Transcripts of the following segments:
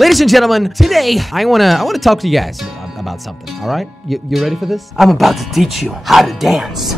Ladies and gentlemen, today I wanna I wanna talk to you guys about something. All right, you, you ready for this? I'm about to teach you how to dance.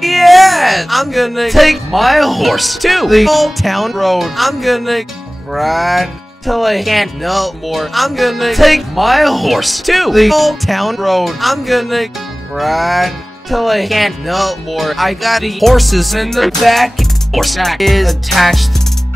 Yeah, I'm gonna take my horse to the old town road. I'm gonna ride till I can't no more. I'm gonna take my horse to the old town road. I'm gonna ride till I can't no more. I got the horses in the back. Horse is attached.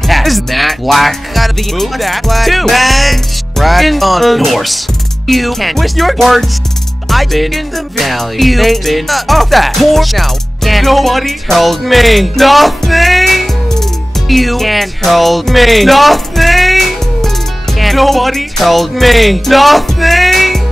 As that black got the move that black too. Match riding on a horse. You can with your words. I've been in the valley. You've been off that horse now. Can't nobody told me nothing. You can't told me nothing. Can't nobody told me nothing.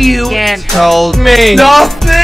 You can't told me nothing.